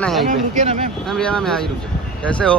ना यहीं पे। रुके ना मैम। मैम रिया मैम यहाँ ही रुके कैसे हो?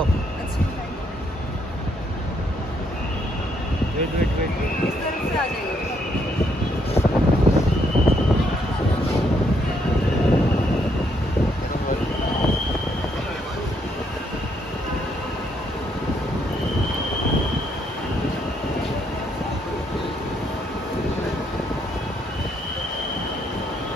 वेट वेट वेट इस तरफ़ से आ जाइए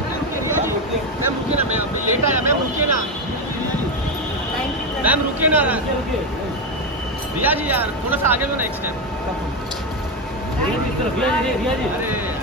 मैम रुकिए ना मैम लेट आया मैम रुकिए ना। मैम रुकिए ना। रिया जी यार थोड़ा सा आगे लो नेक्स्ट टाइम अरे।